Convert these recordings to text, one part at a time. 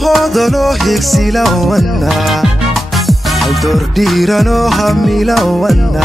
hoodanoo hiigsila owanna haldordhiiranoo hammila owanna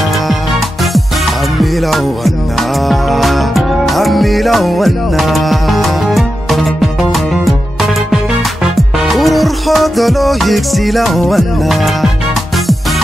hammila owanna hammila owanna urur hoodanoo hiigsila owanna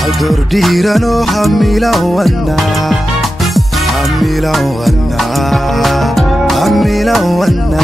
haldordhiiranoo hammila owanna hammila owanna hammila owanna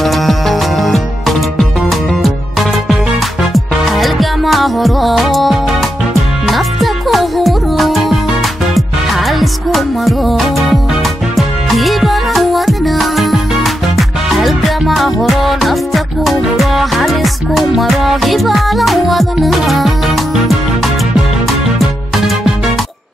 mahrum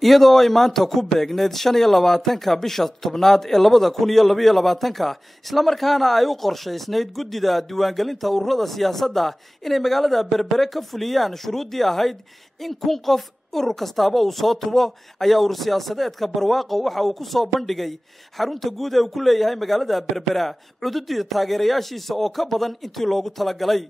iyadoo ay maanta ku beegneyd shan iyo labaatanka bisha tobnaad ee labada kun iyo labaiyo labaatanka islamarkaana ay u qorshaysnayd guddida diiwaangelinta ururada siyaasadda inay magaalada berbere ka fuliyaan shuruuddii ahayd in kun qof urur kastaaba uu soo tubo ayaa urur siyaasadeedka barwaaqo waxa uu ku soo bandhigay. Xarunta guud ee uu ku leeyahay magaalada berbera cududii taageerayaashiisa oo ka badan intii loogu talagalay.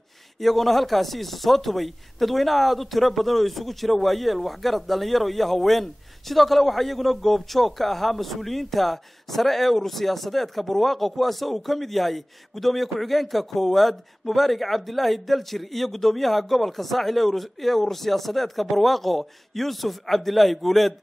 Iyagoona halkaasi isa soo tubay dadweyne aada u tiro badan oo isugu jira waayeel waxgarad dhallinyaro iyo haween. Sidoo kale waxaa iyaguna goobjoog ka ahaa mas'uuliyiinta sare ee urur siyaasadeedka barwaaqo kuwaasoo uu ka mid yahay guddoomiye ku-xigeenka koowaad mubaarig cabdilaahi daljir iyo guddoomiyaha gobolka saaxil ee urur- ee urur siyaasadeedka barwaaqo yuusuf cabdilaahi guuleed.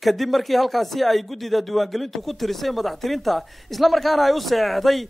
Kadib markii halkaasi ay guddida diiwaangelintu ku tirisay madaxtirinta isla markaana ay u seexday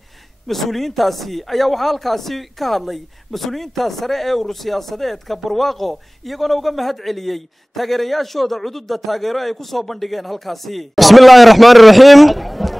mas'uuliyiintaasi ayaa waxaa halkaasi ka hadlay mas'uuliyiinta sare ee urur siyaasadeedka barwaaqo iyagoona uga mahad celiyey taageerayaashooda cududda taageero ay ku soo bandhigeen halkaasi. Bismi illaahi raxmaan iraxiim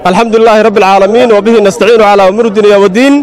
alxamdu lilaahi rabbi alcaalamiin wabihi nastaciinu calaa umuruddiniya wadiin.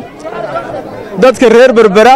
Dadka reer berbera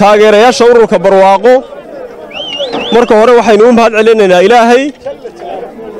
taageerayaasha ururka barwaaqo marka hore waxaynu u mahad celinaynaa ilaahay.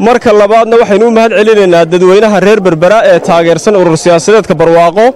Marka labaadna waxaynu u mahad celinaynaa dadweynaha reer berbera ee taageersan urur siyaasadeedka barwaaqo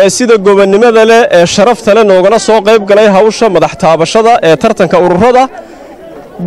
ee sida gobonnimada leh ee sharafta leh noogala soo qayb galay hawsha madax taabashada ee tartanka ururada.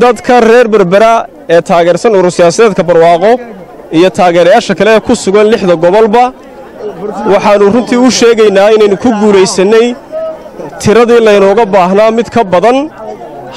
Dadka reer berbera ee taageersan urur siyaasadeedka barwaaqo iyo taageerayaasha kale ee ku sugan lixda gobolba waxaannu runtii u sheegaynaa inaynu ku guulaysannay tiradii laynooga baahnaa mid ka badan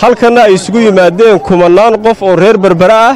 halkanna ay isugu yimaadeen kumannaan qof oo reer berbera ah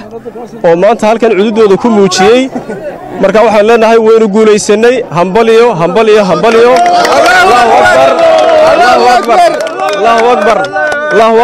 oo maanta halkan cududooda ku muujiyey. Marka waxaan leennahay waynu guulaysannay hambaliyo hambaliyo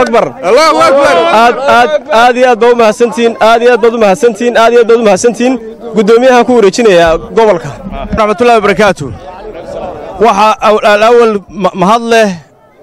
akbar. Aad iyo aad baa u mahadsantihiin aad iyo aad baad u mahadsantihiin aad iyo aad baad u mahadsantihiin guddoomiyahan ku wareejinayaa gobolka. Raxmatullahi wabarakaatu waxaa alawal mahad leh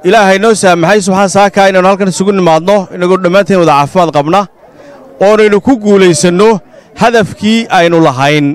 ilaahay noo saamaxay subxaan saaka inaynu halkan isugu nimaadno inagoo dhammaanteen wada caafimaad qabna oonaynu ku guulaysanno hadafkii aynu lahayn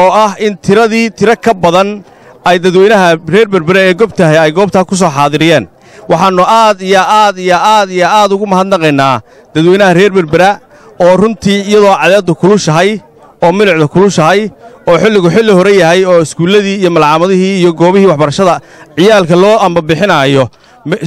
oo ah in tiradii tiro ka badan ay dadweynaha reer berbere ee gobtahay ay goobtaa ku soo xaadiriyeen. Waxaannu aad iyo aad iyo aad iyo aad ugu mahadnaqaynaa dadweynaha reer berbera oo runtii iyadoo cadeeddu kulushahay oo milicdu kulushahay oo xilligu xilli hore yahay oo iskuulladii iyo malcaamadihii iyo goobihii waxbarashada ciyaalka loo ambabixinaayo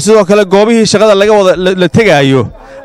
sidoo kale goobihii shaqada laga wada la- tegaayo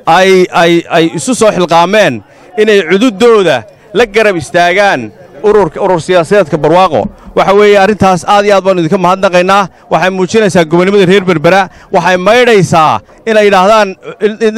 ay ay ay isu soo xilqaameen inay cududooda la garab istaagaan urur siyaasadeedka barwaaqo. Waxa weeye arrintaas aad iyo aad baannu idinka mahadnaqaynaa. Waxay muujinaysaa gobonnimada reer berbera. Waxay maydhaysaa inay yidhaahdaan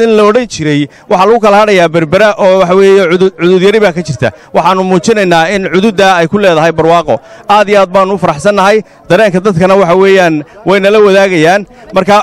in la odhan jiray. Waxaa lagu kala hadhayaa berbera oo waxa weeye cudud cududyari baa ka jirta. Waxaannu muujinaynaa in cududdaa ay ku leedahay barwaaqo. Aad iyo aad baannu u faraxsannahay. Dareenka dadkana waxa weeyaan way nala wadaagayaan. Marka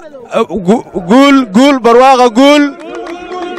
gu- guul guul barwaaqa guul.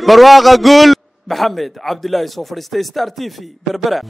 Barwaaqa guul. Maxamed cabdilaahi soo fadhiistay star t v berbera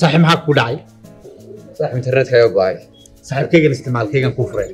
saaxiib maxaa kugu dhacay? Saaxiib internetka ayaa go'ay saaxiibkaygan isticmaalkaygan kuu furay.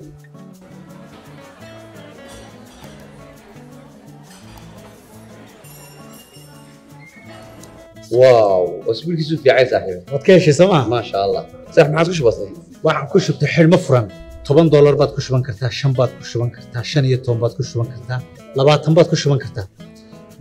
Waaw wasbiilkiisu fiicay saaxiib waad ka heshay sooma maasha allah saaxiib maxaad ku shubatay waxaan ku shubtay xidhmo furan. Toban doolar baad ku shuban kartaa shan baad ku shuban kartaa shan iyo toban baad ku shuban kartaa labaatan baad ku shuban kartaa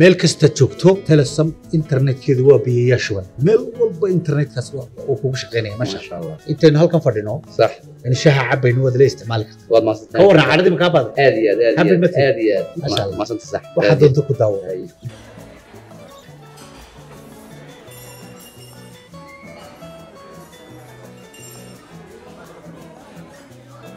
meel kasta joogto telesom internetkeedu waa biyayaa shuban meel walba internetkaas uu kugu shaqaynaya masha allah intaynu halkan fadhino? Sax. Yani shaha cabaynu waad la isticmaali kartaa waad maasantay ka warran cadhadii makaa badan aad iyo aad aad iyo aad aad iyo aad. Maasanta sax. Iyo doonto ku daawo.